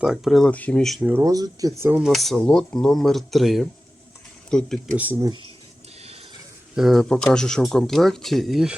Так, прилад хімічної розвідки. Це у нас лот номер 3 Тут підписаний. Е, покажу, що в комплекті і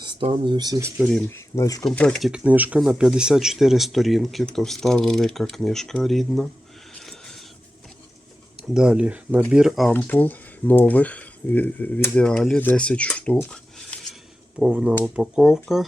стан зі всіх сторін. Значить, в комплекті книжка на 54 сторінки, товста велика книжка рідна. Далі набір ампул нових в в ідеалі 10 штук. Повна упаковка.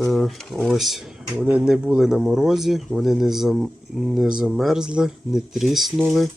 Е, ось, вони не були на морозі, вони не, зам, не замерзли, не тріснули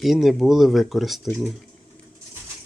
і не були використані.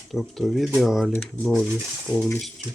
Тобто в ідеалі нові повністю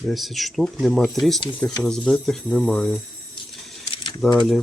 10 штук. Нема тріснутих, розбитих немає. Далі.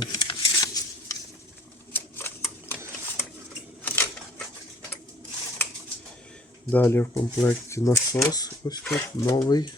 Далі в комплекті насос ось тут новий.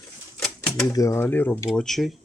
В ідеалі робочий.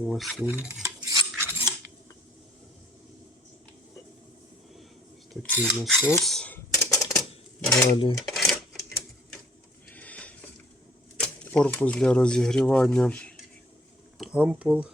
Ось він. Ось такий насос. Далі. Корпус для розігрівання ампул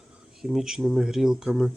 хімічними грілками.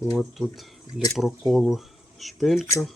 От тут для проколу шпилька.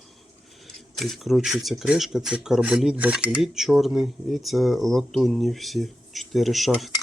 Відкручується кришка, це карболіт, бакеліт чорний і це латунні всі. Чотири шахти.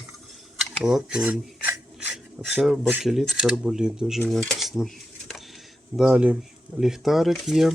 Латунь. А це бакеліт, карболіт, дуже якісно. Далі ліхтарик є.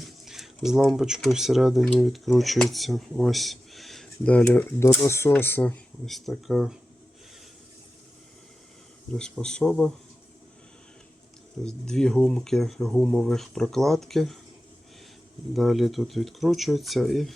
З лампочкою всередині відкручується. Ось. Далі до насоса ось така приспособа. Дві гумки гумових прокладки. Далі тут відкручується і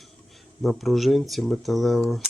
на пружинці металева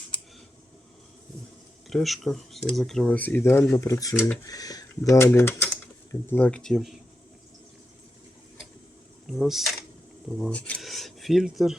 кришка, все закривається. Ідеально працює. Далі в раз, два. Фільтр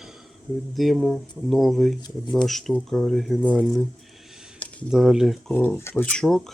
від диму новий, одна штука оригінальний. Далі ковпачок,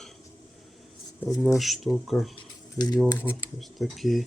одна штука у нього ось такий.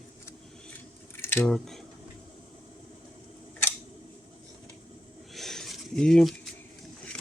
Так. І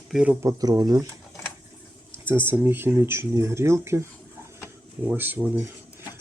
піропатрони. Це самі хімічні грілки. Ось вони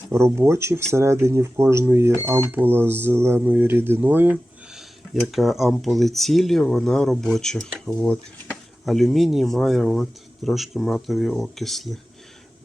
робочі. Всередині в кожної ампула з зеленою рідиною. Яка ампули цілі, вона робоча. От. Алюміній має от трошки матові окисли.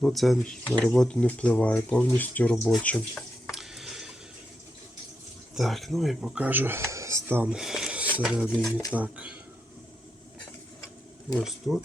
Ну, це на роботу не впливає, повністю робоча. Так, ну і покажу стан всередині. Так. Ось тут.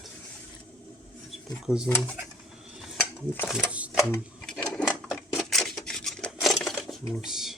Показав. І тут. Ось.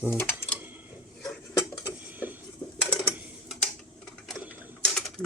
Так.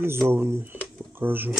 І зовні покажу.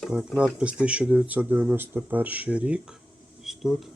Так, надпис 1991 рік. Ось тут.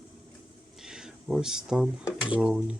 Ось стан зовні.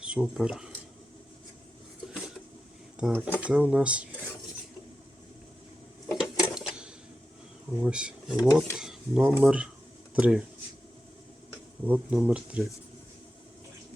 Супер. Так, це у нас ось лот номер 3. Лот номер 3.